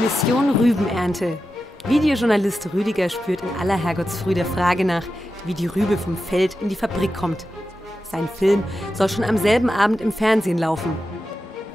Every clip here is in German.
Mission Rübenernte. Videojournalist Rüdiger spürt in aller Herrgottsfrüh der Frage nach, wie die Rübe vom Feld in die Fabrik kommt. Sein Film soll schon am selben Abend im Fernsehen laufen.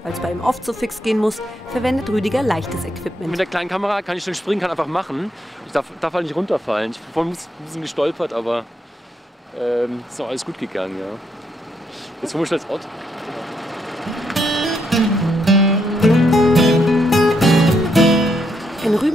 Weil es bei ihm oft so fix gehen muss, verwendet Rüdiger leichtes Equipment. Mit der kleinen Kamera kann ich schon springen, kann einfach machen. Ich darf, darf halt nicht runterfallen. Ich bin ein bisschen gestolpert, aber ähm, ist auch alles gut gegangen. Ja. Jetzt schnell das Ort.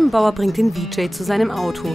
Ein Rübenbauer bringt den VJ zu seinem Auto.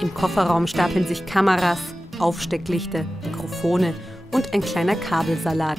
Im Kofferraum stapeln sich Kameras, Aufstecklichter, Mikrofone und ein kleiner Kabelsalat.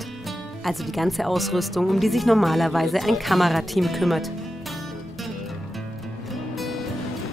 Also die ganze Ausrüstung, um die sich normalerweise ein Kamerateam kümmert.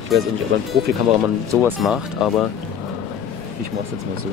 Ich weiß nicht, ob ein Profikameramann sowas macht, aber ich mache es jetzt mal so.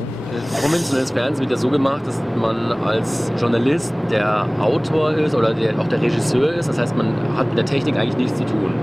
Konventionelles Fernsehen wird ja so gemacht, dass man als Journalist der Autor ist oder der, auch der Regisseur ist. Das heißt, man hat mit der Technik eigentlich nichts zu tun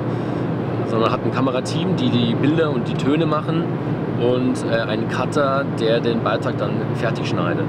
sondern hat ein Kamerateam, die die Bilder und die Töne machen und äh, einen Cutter, der den Beitrag dann fertig schneidet.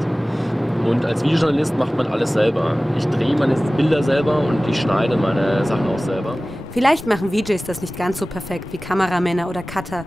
Und als Videojournalist macht man alles selber. Ich drehe meine Bilder selber und ich schneide meine Sachen auch selber. Vielleicht machen VJs das nicht ganz so perfekt wie Kameramänner oder Cutter.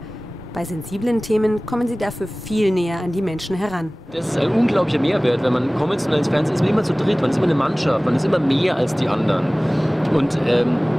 Bei sensiblen Themen kommen sie dafür viel näher an die Menschen heran. Das ist ein unglaublicher Mehrwert, wenn man konventionelles Fernsehen ist, man immer zu dritt, man ist immer eine Mannschaft, man ist immer mehr als die anderen. Und ähm, äh,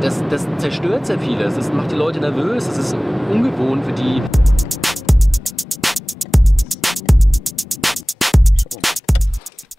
das, das zerstört sehr vieles. Das macht die Leute nervös. Das ist ungewohnt für die.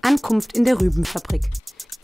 Ankunft in der Rübenfabrik.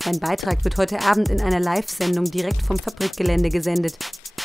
Sein Beitrag wird heute Abend in einer Live-Sendung direkt vom Fabrikgelände gesendet.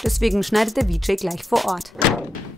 Deswegen schneidet der VJ gleich vor Ort.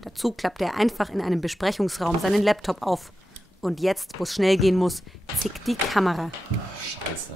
Dazu klappt er einfach in einem Besprechungsraum seinen Laptop auf. Und jetzt, wo es schnell gehen muss, zickt die Kamera. Scheiße.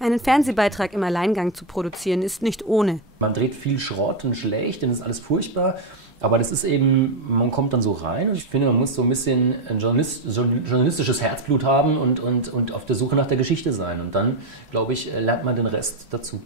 Einen Fernsehbeitrag im Alleingang zu produzieren, ist nicht ohne. Man dreht viel Schrott und schlecht und ist alles furchtbar. Aber das ist eben, man kommt dann so rein und ich finde, man muss so ein bisschen ein Journalist, journalistisches Herzblut haben und, und, und auf der Suche nach der Geschichte sein. Und dann, glaube ich, lernt man den Rest dazu.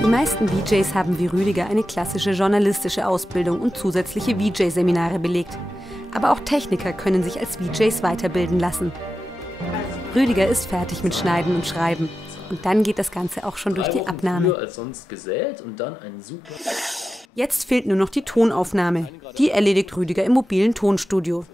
Die meisten VJs haben wie Rüdiger eine klassische journalistische Ausbildung und zusätzliche VJ-Seminare belegt. Aber auch Techniker können sich als VJs weiterbilden lassen. Rüdiger ist fertig mit Schneiden und Schreiben. Und dann geht das Ganze auch schon durch die Abnahme. Jetzt fehlt nur noch die Tonaufnahme. Die erledigt Rüdiger im mobilen Tonstudio.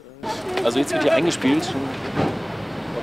Also jetzt wird hier eingespielt.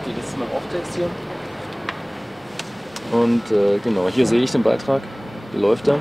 Okay, das ist mein Off-Text hier. Und äh, genau, hier sehe ich den Beitrag. Wie läuft er?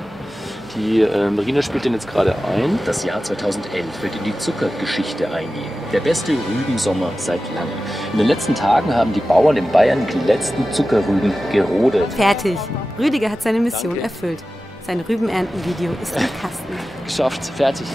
Die äh, Marina spielt den jetzt gerade ein. Das Jahr 2011 wird in die Zuckergeschichte eingehen. Der beste Rübensommer seit langem. In den letzten Tagen haben die Bauern in Bayern die letzten Zuckerrüben gerodet. Fertig. Rüdiger hat seine Mission Danke. erfüllt. Sein Rübenerntenvideo ist im Kasten. Geschafft, fertig.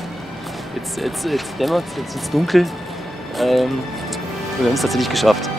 Jetzt, jetzt, jetzt dämmert es, jetzt ist es dunkel. Ähm, wir haben es tatsächlich geschafft.